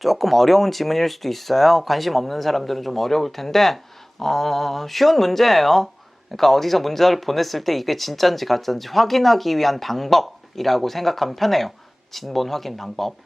조금 어려운 지문일 수도 있어요. 관심 없는 사람들은 좀 어려울 텐데 어, 쉬운 문제예요. 그러니까 어디서 문제를 보냈을 때 이게 진짜인지 가짜인지 확인하기 위한 방법이라고 생각하면 편해요. 진본 확인 방법.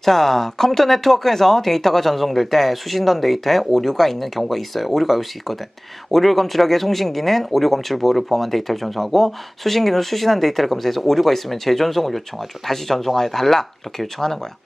자, 컴퓨터 네트워크에서 데이터가 전송될 때 수신던 데이터에 오류가 있는 경우가 있어요. 오류가 올 수 있거든. 오류를 검출하기 위해 송신기는 오류 검출 보호를 포함한 데이터를 전송하고 수신기는 수신한 데이터를 검사해서 오류가 있으면 재전송을 요청하죠. 다시 전송하여 달라 이렇게 요청하는 거야.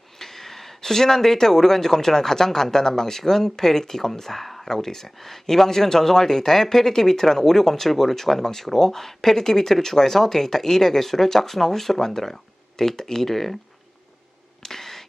수신한 데이터에 오류가 있는지 검출하는 가장 간단한 방식은 페리티 검사라고 되어 있어요. 이 방식은 전송할 데이터에 페리티 비트라는 오류 검출 보호를 추가하는 방식으로 페리티 비트를 추가해서 데이터 1의 개수를 짝수나 홀수로 만들어요. 데이터 1을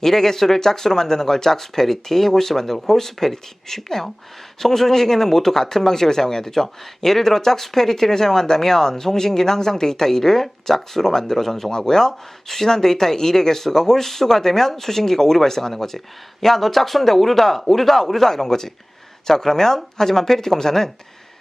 1의 개수를 짝수로 만드는 걸 짝수 페리티, 홀수 만들고 홀수 페리티. 쉽네요. 송수신기는 모두 같은 방식을 사용해야 되죠. 예를 들어 짝수 페리티를 사용한다면 송신기는 항상 데이터 1을 짝수로 만들어 전송하고요. 수신한 데이터의 1의 개수가 홀수가 되면 수신기가 오류 발생하는 거지. 야, 너 짝수인데 오류다, 오류다, 오류다 이런 거지. 자, 그러면 하지만 페리티 검사는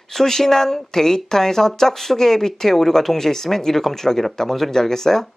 수신한 데이터에서 짝수 개의 비트의 오류가 동시에 있으면 이를 검출하기 어렵다. 뭔 소리인지 알겠어요?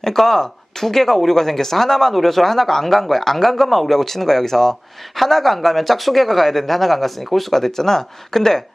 그러니까 두 개가 오류가 생겼어. 하나만 오려서 하나가 안 간 거야. 안 간 것만 오류하고 치는 거야, 여기서. 하나가 안 가면 짝수 개가 가야 되는데 하나가 안 갔으니까 홀수가 됐잖아. 근데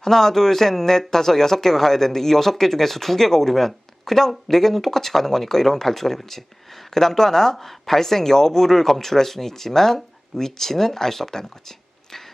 하나, 둘, 셋, 넷, 다섯, 여섯 개가 가야 되는데 이 여섯 개 중에서 두 개가 오르면 그냥 네 개는 똑같이 가는 거니까 이러면 발주가 되겠지. 그 다음 또 하나, 발생 여부를 검출할 수는 있지만 위치는 알 수 없다는 거지.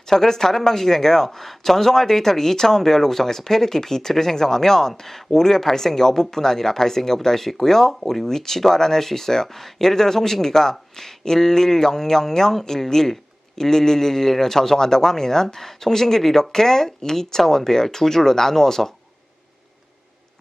자, 그래서 다른 방식이 생겨요. 전송할 데이터를 2차원 배열로 구성해서 페리티 비트를 생성하면 오류의 발생 여부뿐 아니라 발생 여부도 알 수 있고요. 오류 위치도 알아낼 수 있어요. 예를 들어 송신기가 1100011 11111을 전송한다고 하면 송신기를 이렇게 2차원 배열 두 줄로 나누어서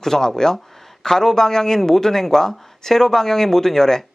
구성하고요. 가로 방향인 모든 행과 세로 방향인 모든 열에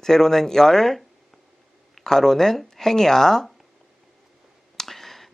세로는 열, 가로는 행이야.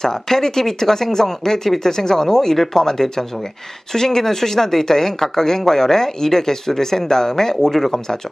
자, 페리티 비트가 생성, 페리티 비트를 생성한 후 이를 포함한 데이터 전송에 수신기는 수신한 데이터의 행, 각각의 행과 열에 일의 개수를 센 다음에 오류를 검사하죠.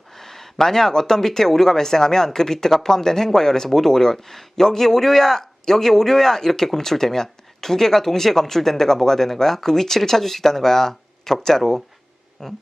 만약 어떤 비트에 오류가 발생하면 그 비트가 포함된 행과 열에서 모두 오류가 여기 오류야, 여기 오류야 이렇게 검출되면 두 개가 동시에 검출된 데가 뭐가 되는 거야? 그 위치를 찾을 수 있다는 거야. 격자로. 응?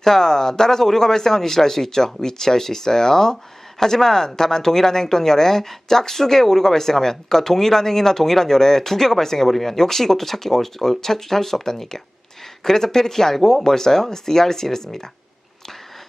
자, 따라서 오류가 발생한 위치를 알 수 있죠. 위치할 수 있어요. 하지만 다만 동일한 행 또는 열에 짝수의 오류가 발생하면 그러니까 동일한 행이나 동일한 열에 두 개가 발생해 버리면 역시 이것도 찾기가 어려, 어, 찾을 수 없다는 얘기야. 그래서 페리티 알고 뭘 써요? CRC를 씁니다.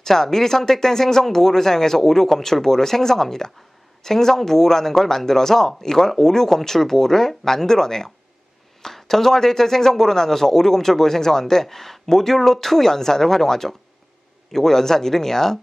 자, 미리 선택된 생성 부호를 사용해서 오류 검출 부호를 생성합니다. 생성 부호라는 걸 만들어서 이걸 오류 검출 부호를 만들어내요. 전송할 데이터를 생성 부호로 나눠서 오류 검출 부호를 생성하는데 모듈로 2 연산을 활용하죠. 요거 연산 이름이야.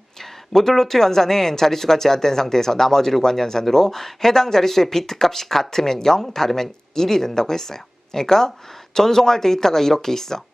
모듈로 2 연산은 자릿수가 제한된 상태에서 나머지를 구한 연산으로 해당 자릿수의 비트 값이 같으면 0, 다르면 1이 된다고 했어요. 그러니까 전송할 데이터가 이렇게 있어.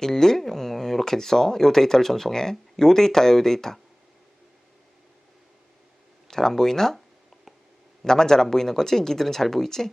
11 음, 이렇게 있어. 요 데이터를 전송해. 요 데이터야, 요 데이터. 잘 안 보이나? 나만 잘 안 보이는 거지? 니들은 잘 보이지?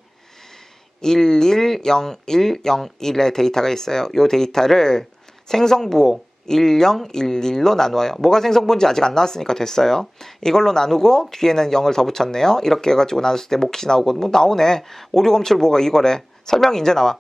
110101의 데이터가 있어요. 요 데이터를 생성부호 1011로 나누어요. 뭐가 생성본지 아직 안 나왔으니까 됐어요. 이걸로 나누고 뒤에는 0을 더 붙였네요. 이렇게 해가지고 나눴을 때 몫이 나오거든. 뭐 나오네. 오류 검출 보호가 이거래. 설명이 이제 나와.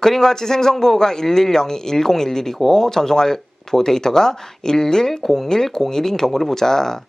그림과 같이 생성부호가 110이 1011이고 전송할 부호 데이터가 110101인 경우를 보자.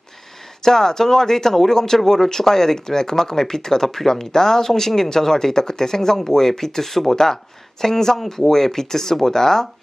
자, 전송할 데이터는 오류 검출 보호를 추가해야 되기 때문에 그만큼의 비트가 더 필요합니다. 송신기는 전송할 데이터 끝에 생성 부호의 비트 수보다 생성 부호의 비트 수보다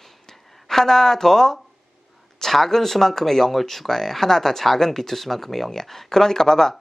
하나 더 작은 수만큼의 0을 추가해. 하나 더 작은 비트 수만큼의 0이야. 그러니까 봐봐.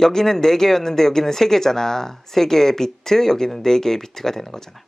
여기는 4개였는데 여기는 3개잖아. 3개의 비트, 여기는 4개의 비트가 되는 거잖아.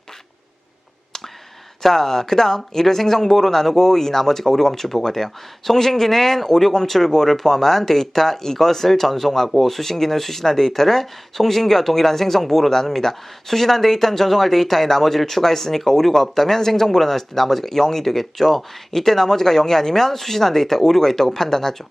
자, 그 다음 이를 생성보호로 나누고 이 나머지가 오류 검출 보호가 돼요. 송신기는 오류 검출 보호를 포함한 데이터 이것을 전송하고 수신기는 수신한 데이터를 송신기와 동일한 생성 보호로 나눕니다. 수신한 데이터는 전송할 데이터에 나머지를 추가했으니까 오류가 없다면 생성 보호로 나눴을 때 나머지가 0이 되겠죠. 이때 나머지가 0이 아니면 수신한 데이터에 오류가 있다고 판단하죠.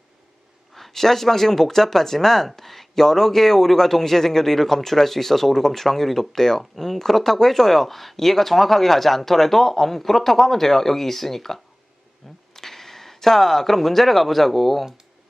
CRC 방식은 복잡하지만 여러 개의 오류가 동시에 생겨도 이를 검출할 수 있어서 오류 검출 확률이 높대요. 음, 그렇다고 해줘요. 이해가 정확하게 가지 않더라도 음, 그렇다고 하면 돼요. 여기 있으니까. 음. 자, 그럼 문제를 가보자고.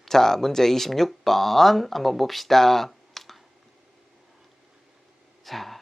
자, 문제 26번 한번 봅시다. 자,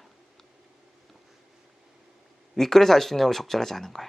윗글에서 알 수 있는 내용을 적절하지 않은 거야.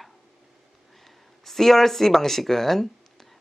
CRC 방식은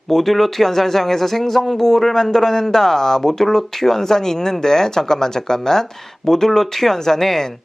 모듈로 T 연산을 사용해서 생성부호를 만들어낸다. 모듈로 T 연산이 있는데 잠깐만 잠깐만. 모듈로 T 연산은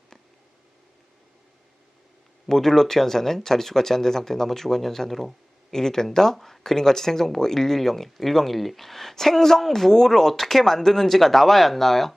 모듈로 T 연산은 자릿수가 제한된 상태 나머지 주간 연산으로 1이 된다. 그림같이 생성부호가 1101, 1011. 생성부호를 어떻게 만드는지가 나와야 안 나와요?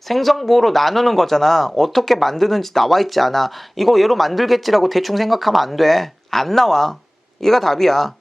생성부호로 나누는 거잖아. 어떻게 만드는지 나와 있지 않아. 이거 얘로 만들겠지라고 대충 생각하면 안 돼. 안 나와. 얘가 답이야.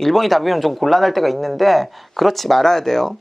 1번이 답이면 좀 곤란할 때가 있는데 그렇지 말아야 돼요.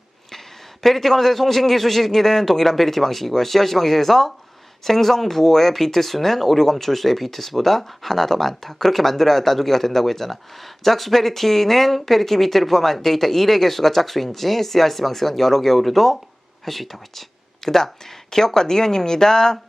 페리티 검사의 송신기, 수신기는 동일한 페리티 방식이고요. CRC 방식에서 생성 부호의 비트 수는 오류 검출수의 비트 수보다 하나 더 많다. 그렇게 만들어야 나누기가 된다고 했잖아. 짝수 페리티는 페리티 비트를 포함한 데이터 1의 개수가 짝수인지 CRC 방식은 여러 개 오류도 할 수 있다고 했지. 그 다음 기억과 니은입니다.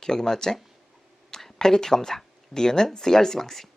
기억이 맞지? 페리티 검사. 니은은 CRC 방식.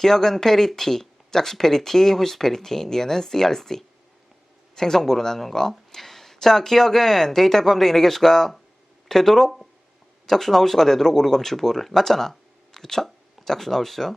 기억은 페리티, 짝수 페리티, 홀수 페리티, 니은은 CRC. 생성보로 나누는 거. 자, 기억은 데이터에 포함된 인의 개수가 되도록 짝수나 홀수가 되도록 오류 검출 보호를 맞잖아. 그쵸? 짝수나 홀수.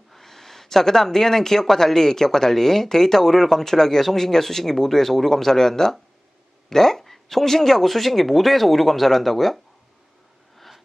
자, 그 다음 니은은 기억과 달리, 기억과 달리 데이터 오류를 검출하기 위해 송신기와 수신기 모두에서 오류 검사를 한다? 네? 송신기하고 수신기 모두에서 오류 검사를 한다고요?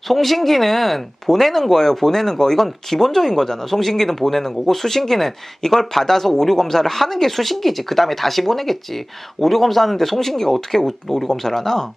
송신기는 보내는 거예요. 보내는 거. 이건 기본적인 거잖아. 송신기는 보내는 거고 수신기는 이걸 받아서 오류 검사를 하는 게 수신기지. 그 다음에 다시 보내겠지. 오류 검사하는데 송신기가 어떻게 오- 오류 검사를 하나?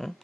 응?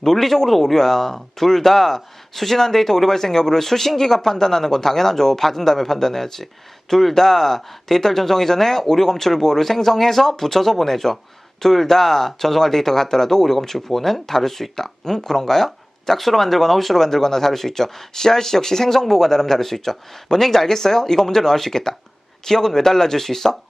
논리적으로도 오류야. 둘 다 수신한 데이터 오류 발생 여부를 수신기가 판단하는 건 당연하죠. 받은 다음에 판단해야지. 둘 다 데이터를 전송하기 전에 오류 검출 보호를 생성해서 붙여서 보내줘. 둘다 전송할 데이터가 같더라도 오류 검출 보호는 다를 수 있다. 음, 그런가요? 짝수로 만들거나 홀수로 만들거나 다를 수 있죠. CRC 역시 생성 보호가 다르면 다를 수 있죠. 뭔 얘기인지 알겠어요? 이거 문제로 나올 수 있겠다. 기억은 왜 달라질 수 있어?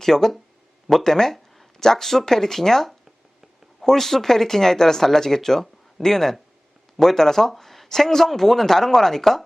기억은 뭐 때문에? 짝수 페리티냐? 홀수 페리티냐에 따라서 달라지겠죠. 니은은 뭐에 따라서? 생성 보호는 다른 거라니까?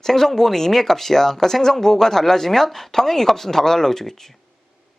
생성 보호는 임의의 값이야. 그러니까 생성 보호가 달라지면 당연히 이 값은 다 달라지겠지.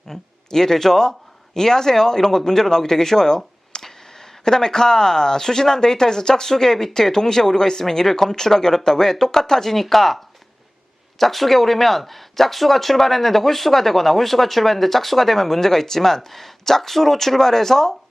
응? 이해되죠? 이해하세요? 이런 거 문제로 나오기 되게 쉬워요. 그 다음에 카 수신한 데이터에서 짝수개 비트에 동시에 오류가 있으면 이를 검출하기 어렵다. 왜? 똑같아지니까 짝수개 오류면 짝수가 출발했는데 홀수가 되거나 홀수가 출발했는데 짝수가 되면 문제가 있지만 짝수로 출발해서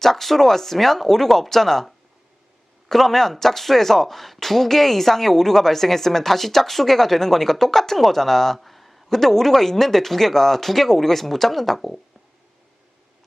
짝수로 왔으면 오류가 없잖아. 그러면 짝수에서 두 개 이상의 오류가 발생했으면 다시 짝수개가 되는 거니까 똑같은 거잖아. 근데 오류가 있는데 두 개가 두 개가 오류가 있으면 못 잡는다고.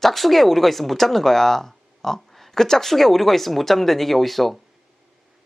짝수개에 오류가 있으면 못 잡는 거야. 어? 그 짝수개에 오류가 있으면 못 잡는다는 얘기 어딨어?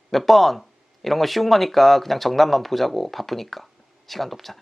몇 번? 이런 건 쉬운 거니까 그냥 정답만 보자고 바쁘니까 시간도 없잖아.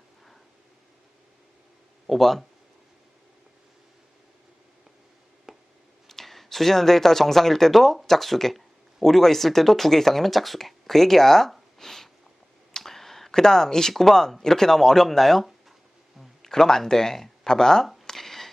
5번. 수신한 데이터가 정상일 때도 짝수개, 오류가 있을 때도 두 개 이상이면 짝수개. 그 얘기야. 그 다음 29번 이렇게 나오면 어렵나요? 그럼 안 돼. 봐봐.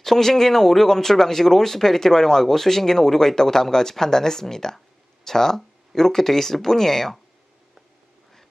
송신기는 오류 검출 방식으로 홀수 페리티를 활용하고 수신기는 오류가 있다고 다음과 같이 판단했습니다. 자, 이렇게 돼 있을 뿐이에요.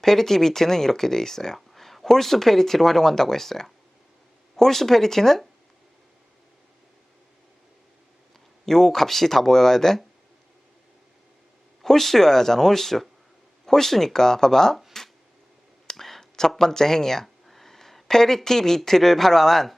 페리티 비트는 이렇게 돼 있어요. 홀수 페리티를 활용한다고 했어요. 홀수 페리티는 요 값이 다 뭐여야 돼? 홀수여야 하잖아, 홀수. 홀수니까, 봐봐. 첫 번째 행위야. 페리티 비트를 음?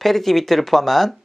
페리티 비트를 포함한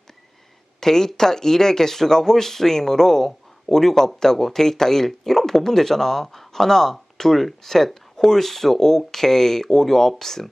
데이터 1의 개수가 홀수이므로 오류가 없다고 데이터 1 이런 보면 되잖아. 하나 둘셋. 홀수 오케이. 오류 없음.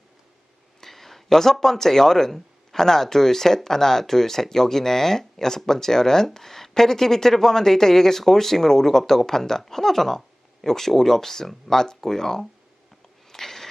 여섯 번째 열은 하나 둘셋. 하나 둘셋. 여기네. 여섯 번째 열은 페리티 비트를 포함한 데이터 1의 개수가 홀수이므로 오류가 없다고 판단. 하나잖아. 역시 오류 없음. 맞고요.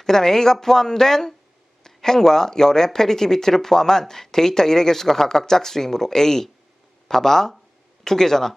그 다음에 A가 포함된 행과 열의 페리티 비트를 포함한 데이터 1의 개수가 각각 짝수이므로 A 봐봐. 두 개잖아.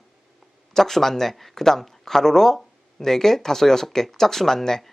짝수 맞네. 그 다음 가로로 4개 다섯 여섯 개. 짝수 맞네.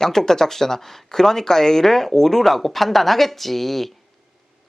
양쪽 다 짝수잖아. 그러니까 A를 오류라고 판단하겠지.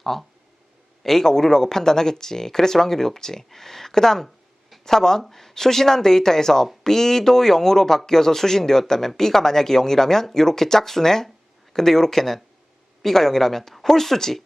어? A가 오류라고 판단하겠지. 그랬을 확률이 높지. 그 다음 4번. 수신한 데이터에서 B도 0으로 바뀌어서 수신되었다면 B가 만약에 0이라면 이렇게 짝수네. 근데 이렇게는 B가 0이라면 홀수지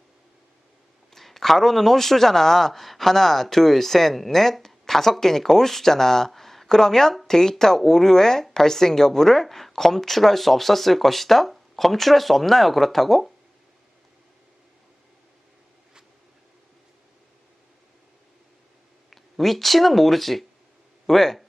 가로는 홀수잖아 하나 둘 셋 넷 다섯 개니까 홀수잖아 그러면 데이터 오류의 발생 여부를 검출할 수 없었을 것이다. 검출할 수 없나요? 그렇다고? 위치는 모르지. 왜?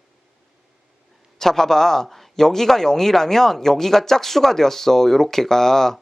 자, 봐봐. 여기가 0이라면 여기가 짝수가 되었어. 요렇게가.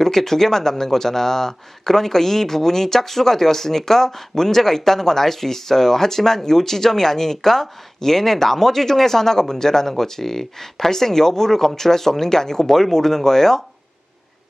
이렇게 두 개만 남는 거잖아. 그러니까 이 부분이 짝수가 되었으니까 문제가 있다는 건 알 수 있어요. 하지만 요 지점이 아니니까 얘네 나머지 중에서 하나가 문제라는 거지. 발생 여부를 검출할 수 없는 게 아니고 뭘 모르는 거예요?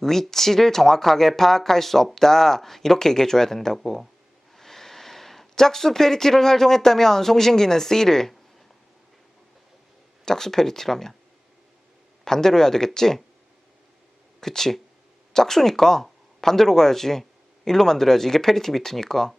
위치를 정확하게 파악할 수 없다. 이렇게 얘기해 줘야 된다고. 짝수 페리티를 활용했다면 송신기는 C를 짝수 페리티라면 반대로 해야 되겠지? 그치? 짝수니까 반대로 가야지. 1로 만들어야지. 이게 페리티 비트니까.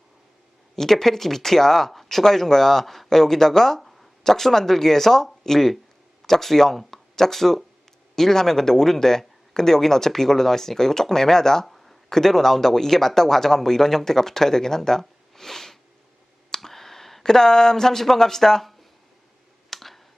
이게 페리티 비트야. 추가해 준 거야. 그러니까 여기다가 짝수 만들기 위해서 1, 짝수 0, 짝수 1 하면 근데 오류인데. 근데 여기는 어차피 이걸로 나와 있으니까 이거 조금 애매하다. 그대로 나온다고. 이게 맞다고 가정하면 뭐 이런 형태가 붙어야 되긴 한다. 그 다음 30번 갑시다.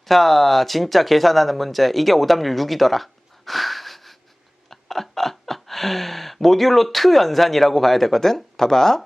자, 진짜 계산하는 문제. 이게 오답률 6이더라. 모듈로 2 연산이라고 봐야 되거든. 봐봐.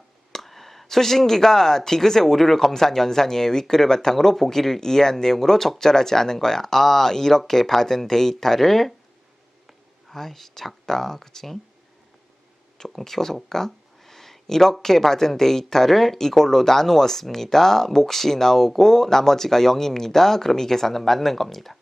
수신기가 디귿의 오류를 검사한 연산이에요. 윗글을 바탕으로 보기를 이해한 내용으로 적절하지 않은 거야. 아, 이렇게 받은 데이터를 아이씨, 작다. 그치? 조금 키워서 볼까? 이렇게 받은 데이터를 이걸로 나누었습니다. 몫이 나오고 나머지가 0입니다. 그럼 이 계산은 맞는 겁니다.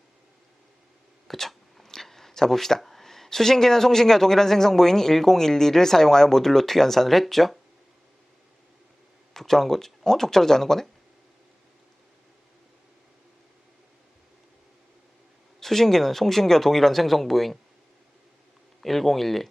그쵸? 자, 봅시다. 수신기는 송신기와 동일한 생성보인 1012를 사용하여 모듈로 2 연산을 했죠. 적절한 거지? 어? 적절하지 않은 거네? 수신기는 송신기와 동일한 생성보인 1011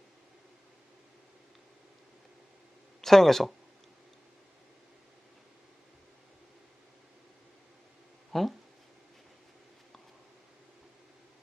사용해서 어?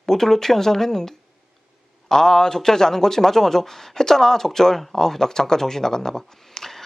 모듈로 2 연산을 했는데 아 적절하지 않은 거지? 맞아 맞아. 했잖아 적절. 아우 나 잠깐 정신이 나갔나 봐그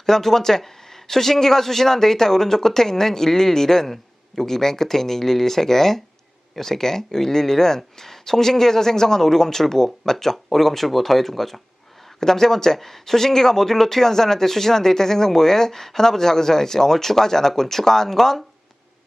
다음 두 번째. 수신기가 수신한 데이터의 오른쪽 끝에 있는 111은 여기 맨 끝에 있는 111 3개 요 3개 요 111은 송신기에서 생성한 오류 검출 부호. 맞죠? 오류 검출 부호 더해준 거죠. 그 다음 세 번째. 수신기가 모듈로 2 연산할 때 수신한 데이터 생성 부호에 하나보다 작은 수의 0을 추가하지 않았군. 추가한 건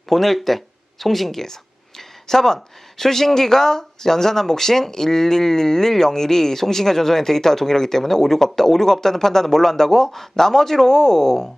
보낼 때 송신기에서 4번. 수신기가 연산한 몫인 111101이 송신기가 전송한 데이터와 동일하기 때문에 오류가 없다. 오류가 없다는 판단은 뭘로 한다고? 나머지로.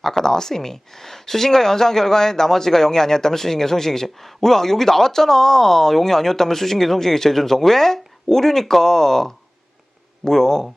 아까 나왔어 이미. 수신기가 연산한 결과에 나머지가 0이 아니었다면 수신기는 송신기 뭐야 여기 나왔잖아. 0이 아니었다면 수신기는 송신기 재전송 왜? 오류니까. 뭐야?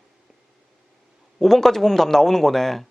5번까지 보면 답 나오는 거네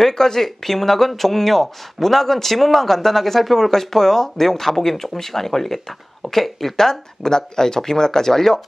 여기까지 비문학은 종료. 문학은 지문만 간단하게 살펴볼까 싶어요. 내용 다 보기는 조금 시간이 걸리겠다. 오케이. 일단 문학, 아니 저 비문학까지 완료.